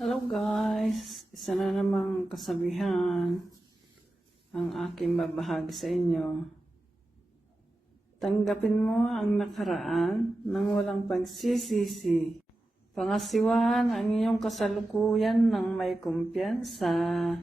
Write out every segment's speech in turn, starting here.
Hello guys! Isa na namang kasabihan ang aking babahagi sa inyo. Tanggapin mo ang nakaraan nang walang pagsisisi. Pangasiwaan ang iyong kasalukuyan ng may kumpiyansa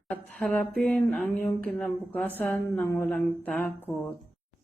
at harapin ang iyong kinabukasan ng walang takot.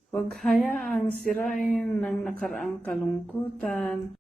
Huwag hayaang sirain ng nakaraang kalungkutan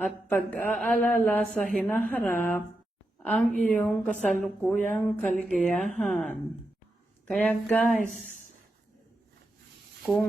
at pag-aalala sa hinaharap ang iyong kasalukuyang kaligayahan. Kaya guys, kung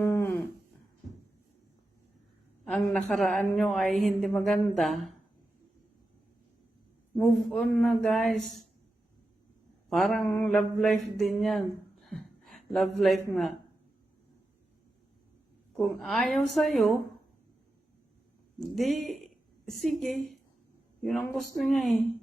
ang nakaraan nyo ay hindi maganda, move on na guys. Parang love life din yan. love life nga. Kung ayaw sa'yo, di, sige. Yun ang gusto niya eh.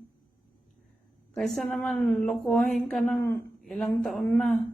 Kaysa naman lokohin ka ng ilang taon na.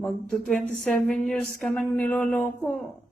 Magto 27 years ka nang niloloko.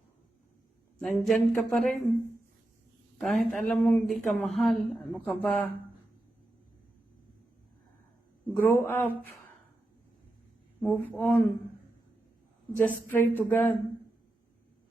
Nandyan ka pa rin. Kahit alam mong di ka mahal. Ano ka ba? Grow up. Move on. Just pray to God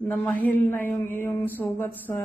na mahil na yung iyong sugat sa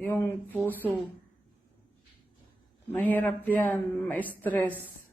iyong puso. Mahirap yan, ma-stress.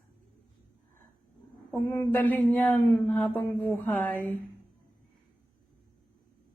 Huwag dalhin yan habang buhay.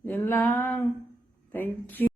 Yan lang. Thank you.